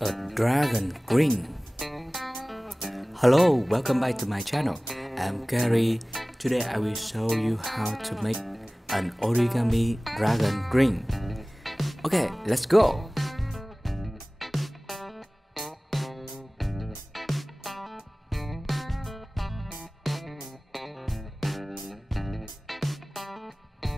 a dragon ring. Hello, welcome back to my channel. I'm Gary. Today I will show you how to make an origami dragon ring. Okay, let's go.